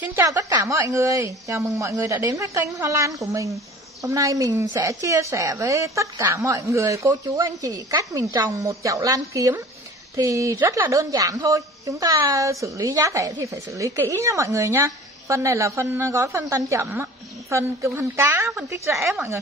Xin chào tất cả mọi người, chào mừng mọi người đã đến với kênh Hoa Lan của mình. Hôm nay mình sẽ chia sẻ với tất cả mọi người, cô chú, anh chị cách mình trồng một chậu lan kiếm. Thì rất là đơn giản thôi, chúng ta xử lý giá thể thì phải xử lý kỹ nha mọi người nha. Phân này là phân gói phân tan chậm, phân phân cá, phân kích rễ mọi người.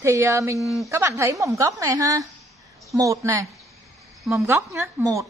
Thì ờ, mình các bạn thấy mầm gốc này ha. Một này, mầm gốc nhá, một.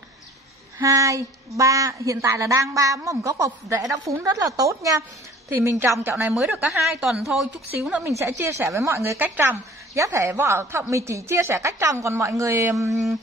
2, 3 Hiện tại là đang ba mầm gốc và rễ đã phún rất là tốt nha. Thì mình trồng chậu này mới được có 2 tuần thôi Chút xíu nữa mình sẽ chia sẻ với mọi người cách trồng. Giá thể vỏ thậm mình chỉ chia sẻ cách trồng Còn mọi người um,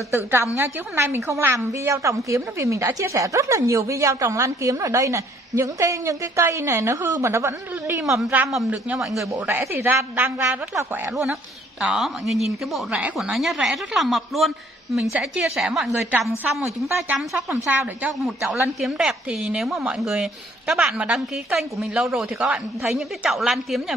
uh, tự trồng nha Chứ hôm nay mình không làm video trồng kiếm đó Vì mình đã chia sẻ rất là nhiều video trồng lan kiếm ở đây này Những cái những cái cây này nó hư mà nó vẫn đi mầm ra mầm được nha mọi người. Bộ rễ thì ra đang ra rất là khỏe luôn á. Đó. đó mọi người nhìn cái bộ rễ của nó nhá Rễ rất là mập luôn. Mình sẽ chia sẻ mọi người trồng xong rồi chúng ta chăm sóc làm sao để cho một chậu lan kiếm đẹp. Thì nếu mà mọi người các bạn mà đăng ký kênh của mình lâu rồi thì các bạn thấy những cái chậu lan kiếm nhà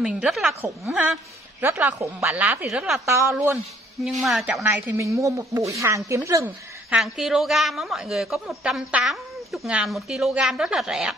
mình rất là khủng ha. Rất là khủng bản lá thì rất là to luôn nhưng mà chậu này thì mình mua một bụi hàng kiếm rừng hàng kg á mọi người có 180 ngàn một kg rất là rẻ.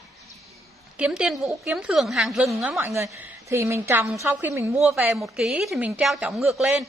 Kiếm tiên vũ kiếm thường hàng rừng á mọi người. Thì mình trồng sau khi mình mua về một ký thì mình treo chậu ngược lên.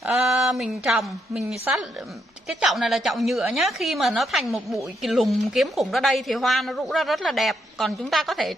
À, mình trồng mình sát cái chậu này là chậu nhựa nhá. Khi mà nó thành một bụi cái lùm kiếm khủng ra đây thì hoa nó rũ ra rất là đẹp. Còn chúng ta có thể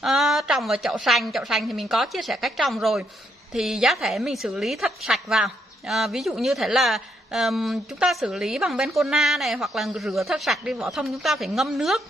à, trồng vào chậu xanh chậu xanh thì mình có chia sẻ cách trồng rồi. Thì giá thể mình xử lý thật sạch vào à, ví dụ như thế là um, chúng ta xử lý bằng bencona này hoặc là rửa thật sạch đi vỏ thông chúng ta phải ngâm nước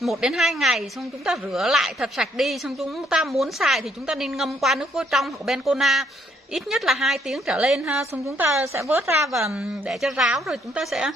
một đến hai ngày xong chúng ta rửa lại thật sạch đi xong chúng ta muốn xài thì chúng ta nên ngâm qua nước vô trong hoặc bencona ít nhất là hai tiếng trở lên ha xong chúng ta sẽ vớt ra và để cho ráo rồi chúng ta sẽ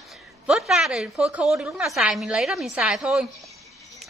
vớt ra để phôi khô đi. Lúc nào xài mình lấy ra mình xài thôi.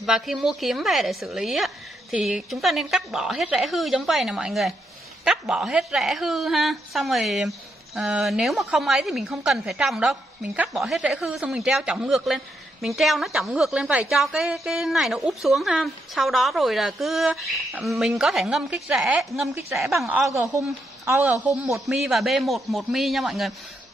Và khi mua kiếm về để xử lý á, thì chúng ta nên cắt bỏ hết rễ hư giống vậy này mọi người. Cắt bỏ hết rễ hư ha xong rồi Ờ, nếu mà không ấy thì mình không cần phải trồng đâu. Mình cắt bỏ hết rễ hư xong mình treo chỏng ngược lên. Mình treo nó chỏng ngược lên vậy cho cái cái này nó úp xuống ha. Sau đó rồi là cứ, mình có thể ngâm kích rễ, ngâm kích rễ bằng og hum og hum một mi và b 1 một mi nha mọi người.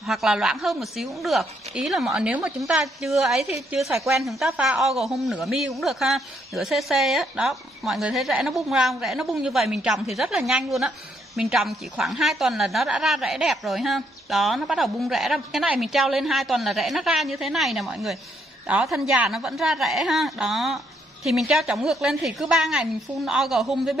Hoặc là loãng hơn một xíu cũng được. Ý là mọi, nếu mà chúng ta chưa ấy thì chưa xài quen chúng ta pha og hung nửa mi cũng được ha. Nửa cc á. Đó, mọi người thấy rễ nó bung ra rễ nó bung như vậy mình trồng thì rất là nhanh luôn á mình trồng chỉ khoảng 2 tuần là nó đã ra rễ đẹp rồi ha. Đó, nó bắt đầu bung rễ ra. Cái này mình treo lên 2 tuần là rễ nó ra như thế này nè mọi người. Đó, thân già nó vẫn ra rễ ha. Đó. Thì mình treo chống ngược lên thì cứ 3 ngày mình phun org hung với b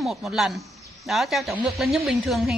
1 một lần. Đó, treo chống ngược lên. Nhưng bình thường thì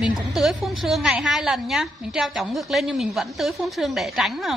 mình cũng tưới phun sương ngày hai lần nhá mình treo chống ngược lên nhưng mình vẫn tưới phun sương để tránh mà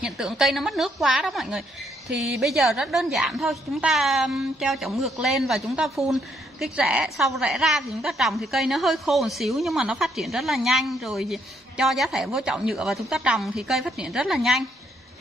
hiện tượng cây nó mất nước quá đó mọi người. Thì bây giờ rất đơn giản thôi. Chúng ta treo chống ngược lên và chúng ta phun kích rễ sau rễ ra thì chúng ta trồng thì cây nó hơi khô một xíu nhưng mà nó phát triển rất là nhanh. Rồi cho giá thể vô chậu nhựa và chúng ta trồng thì cây phát triển rất là nhanh,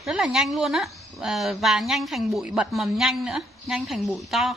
rất là nhanh luôn á. Ờ, và nhanh thành bụi, bật mầm nhanh nữa, nhanh thành bụi to.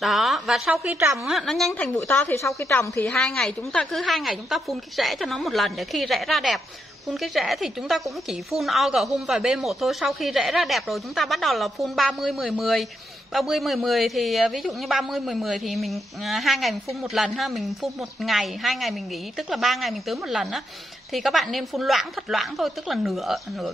Đó, và sau khi trồng á, nó nhanh thành bụi to thì sau khi trồng thì hai ngày chúng ta, cứ hai ngày chúng ta phun kích rễ cho nó một lần để khi rễ ra đẹp. Phun kích rễ thì chúng ta cũng chỉ phun OG hung và b1 thôi. Sau khi rễ ra đẹp rồi, chúng ta bắt đầu là phun 30 10 10 30 10 10 thì à, ví dụ như 30 10 10 thì mình à, hai ngày mình phun một lần ha, mình phun một ngày, hai ngày mình nghỉ, tức là ba ngày mình tưới một lần á, thì các bạn nên phun loãng, thật loãng thôi, tức là nửa nửa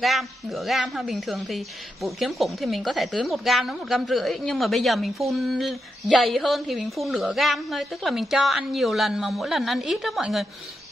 gam nửa gam ha. Bình thường thì bụi kiếm khủng thì mình có thể tưới một gam đến một gam rưỡi, nhưng mà bây giờ mình phun dày hơn thì mình phun nửa gam thôi, tức là mình cho ăn nhiều lần mà mỗi lần ăn ít đó mọi người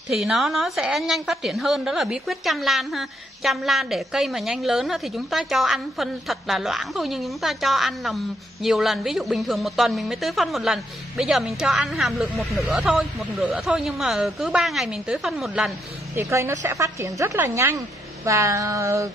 thì nó nó sẽ nhanh phát triển hơn. Đó là bí quyết chăm lan ha. Chăm lan để cây mà nhanh lớn thì chúng ta cho ăn phân thật là loãng thôi, nhưng chúng ta cho ăn lòng nhiều lần. Ví dụ bình thường một tuần mình mới tưới phân một lần. Bây giờ mình cho ăn hàm lượng một nửa thôi, một nửa thôi, nhưng mà cứ ba ngày mình tưới phân một lần thì cây nó sẽ phát triển rất là nhanh. Và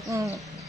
ừ,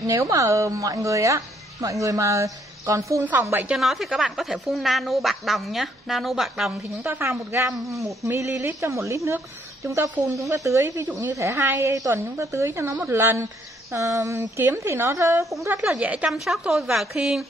nếu mà mọi người á, mọi người mà còn phun phòng bệnh cho nó thì các bạn có thể phun nano bạc đồng nhá. Nano bạc đồng thì chúng ta pha một gam, một ml cho một lít nước chúng ta phun chúng ta tưới ví dụ như thể hai tuần chúng ta tưới cho nó một lần. À, kiếm thì nó cũng rất là dễ chăm sóc thôi. Và khi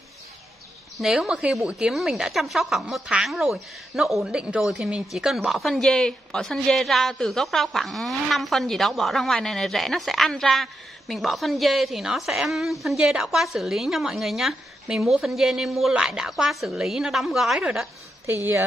nếu mà khi bụi kiếm mình đã chăm sóc khoảng một tháng rồi nó ổn định rồi thì mình chỉ cần bỏ phân dê. Bỏ phân dê ra từ gốc ra khoảng 5 phân gì đó bỏ ra ngoài này này rễ nó sẽ ăn ra. Mình bỏ phân dê thì nó sẽ phân dê đã qua xử lý nha mọi người nha. Mình mua phân dê nên mua loại đã qua xử lý nó đóng gói rồi đó thì uh,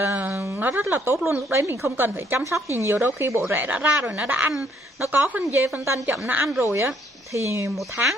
nó rất là tốt luôn. Lúc đấy mình không cần phải chăm sóc gì nhiều đâu. Khi bộ rễ đã ra rồi nó đã ăn nó có phân dê phân tân chậm nó ăn rồi á thì một tháng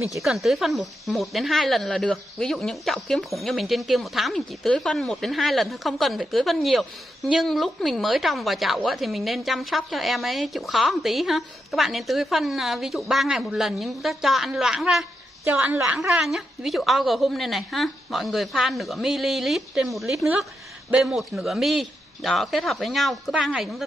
mình chỉ cần tưới phân một một đến hai lần là được. Ví dụ những chậu kiếm khủng như mình trên kia một tháng mình chỉ tưới phân một đến hai lần thôi không cần phải tưới phân nhiều. Nhưng lúc mình mới trồng vào chậu á, thì mình nên chăm sóc cho em ấy chịu khó một tí ha. Các bạn nên tưới phân ờ, ví dụ 3 ngày một lần nhưng ta cho ăn loãng ra cho ăn loãng ra nhé ví dụ og hum này này, ha. Mọi người pha nửa ml trên một lít nước, b 1 nửa mi. Đó, kết hợp với nhau. Cứ ba ngày chúng ta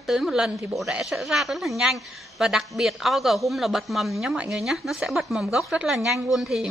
tưới một lần thì bộ rễ sẽ ra rất là nhanh. Và đặc biệt OG hum là bật mầm nhé mọi người nhé nó sẽ bật mầm gốc rất là nhanh luôn thì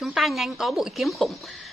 chúng ta nhanh có bụi kiếm khủng.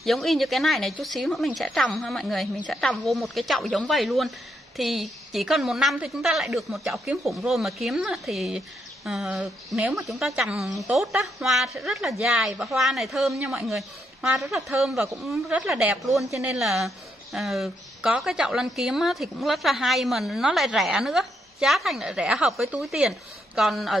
Giống y như cái này này, chút xíu nữa mình sẽ trồng ha mọi người. Mình sẽ trồng vô một cái chậu giống vậy luôn. Thì chỉ cần một năm thì chúng ta lại được một chậu kiếm khủng rồi mà kiếm thì Ờ, nếu mà chúng ta trồng tốt đó hoa sẽ rất là dài và hoa này thơm nha mọi người. Hoa rất là thơm và cũng rất là đẹp luôn cho nên là uh, có cái chậu lăn kiếm thì cũng rất là hay mà nó lại rẻ nữa. Giá thành lại rẻ hợp với túi tiền. Còn ở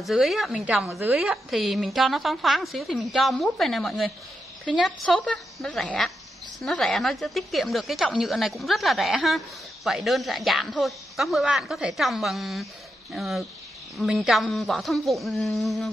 dưới mình trồng ở dưới thì mình cho nó thoáng thoáng một xíu thì mình cho mút về này mọi người. Thứ nhất xốp á nó rẻ. Nó rẻ nó tiết kiệm được cái chậu nhựa này cũng rất là rẻ ha. Vậy đơn giản thôi. Có mấy bạn có thể trồng bằng uh, mình trồng vỏ thông vụn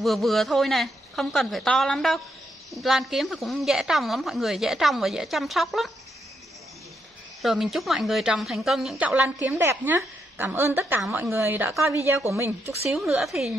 vừa vừa thôi này, không cần phải to lắm đâu lan kiếm thì cũng dễ trồng lắm, mọi người dễ trồng và dễ chăm sóc lắm rồi mình chúc mọi người trồng thành công những chậu lan kiếm đẹp nhé Cảm ơn tất cả mọi người đã coi video của mình. Chút xíu nữa thì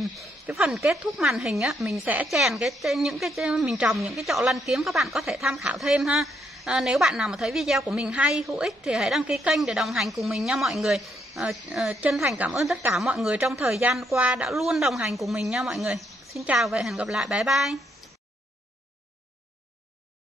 cái phần kết thúc màn hình á, mình sẽ chèn cái những cái mình trồng những cái chậu lan kiếm các bạn có thể tham khảo thêm ha. À, nếu bạn nào mà thấy video của mình hay hữu ích thì hãy đăng ký kênh để đồng hành cùng mình nha mọi người. À, à, chân thành cảm ơn tất cả mọi người trong thời gian qua đã luôn đồng hành cùng mình nha mọi người. Xin chào và hẹn gặp lại. Bye bye.